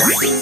Ready?